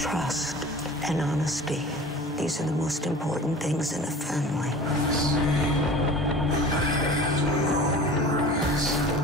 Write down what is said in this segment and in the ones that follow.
Trust and honesty. These are the most important things in a family.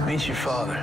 Meet your father.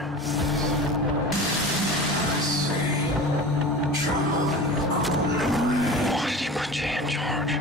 Why did you put Jay in charge?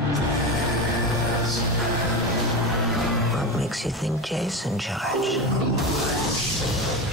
What makes you think Jay's in charge?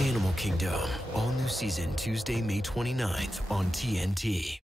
Animal Kingdom, all new season Tuesday, May 29th on TNT.